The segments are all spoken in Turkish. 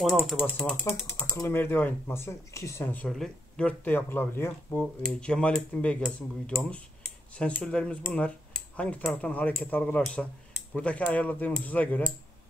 16 basamaklı akıllı merdiven yıkması 2 sensörlü 4 de yapılabiliyor. Bu e, Cemalettin Bey gelsin bu videomuz. Sensörlerimiz bunlar. Hangi taraftan hareket algılarsa buradaki ayarladığımız hıza göre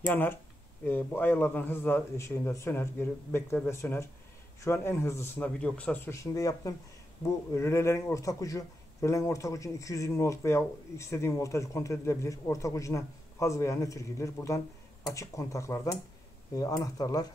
yanar. E, bu ayarladığın hızla e, şeyinde söner, geri bekler ve söner. Şu an en hızlısında video kısa sürsün diye yaptım. Bu rölelerin ortak ucu. Rölenin ortak ucun 220 volt veya istediğin voltaj kontrol edilebilir. Ortak ucuna faz veya nötr girilir. Buradan açık kontaklardan e, anahtarlar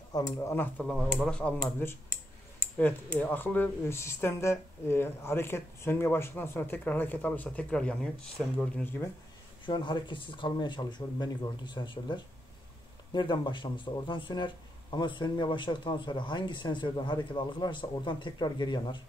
anahtarlama olarak alınabilir. Evet, e, akıllı e, sistemde e, hareket sönmeye başladıktan sonra tekrar hareket alırsa tekrar yanıyor. Sistem gördüğünüz gibi. Şu an hareketsiz kalmaya çalışıyorum. Beni gördü sensörler. Nereden başlamışsa oradan söner. Ama sönmeye başladıktan sonra hangi sensörden hareket algılarsa oradan tekrar geri yanar.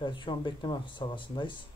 Evet şu an bekleme safhasındayız.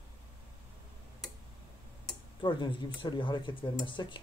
Gördüğünüz gibi sürüye hareket vermezsek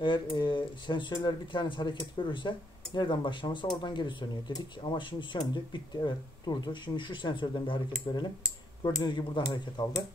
Eğer e, sensörler bir tanesi hareket verirse nereden başlamışsa oradan geri sönüyor dedik. Ama şimdi söndü. Bitti. Evet durdu. Şimdi şu sensörden bir hareket verelim. Gördüğünüz gibi buradan hareket aldı.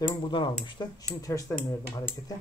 Demin buradan almıştı. Şimdi tersten verdim harekete.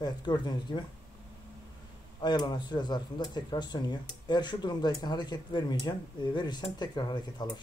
Evet gördüğünüz gibi ayarlanan süre zarfında tekrar sönüyor. Eğer şu durumdayken hareket vermeyeceğim, e, verirsem tekrar hareket alır.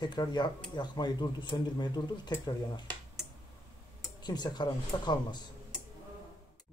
Tekrar yakmayı durdur, söndürmeyi durdur, tekrar yanar kimse karanlıkta kalmaz.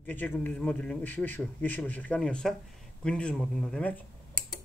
Gece gündüz modülün ışığı şu. Yeşil ışık yanıyorsa gündüz modunda demek.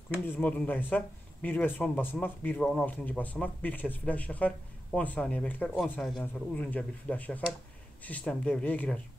Gündüz modundaysa 1 ve son basamak 1 ve 16. basamak bir kez flash yakar. 10 saniye bekler. 10 saniyeden sonra uzunca bir flash yakar. Sistem devreye girer.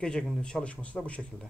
Gece gündüz çalışması da bu şekilde.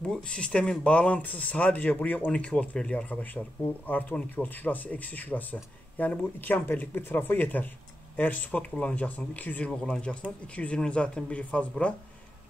Bu sistemin bağlantısı sadece buraya 12 volt veriliyor arkadaşlar. Bu artı 12 volt şurası eksi şurası. Yani bu 2 amperlik bir trafo yeter. Eğer spot kullanacaksınız 220 kullanacaksınız. 220'nin zaten bir faz bura.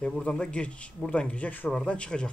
E, buradan da gir, buradan girecek. Şuralardan çıkacak.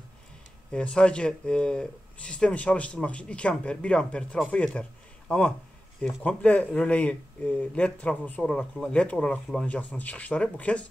E, sadece e, sistemi çalıştırmak için 2 amper 1 amper trafo yeter. Ama e, komple röleyi e, led trafosu olarak led olarak kullanacaksınız çıkışları. Bu kez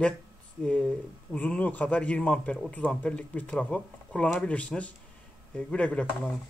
led e, uzunluğu kadar 20 amper 30 amperlik bir trafo kullanabilirsiniz. E, güle güle kullanın.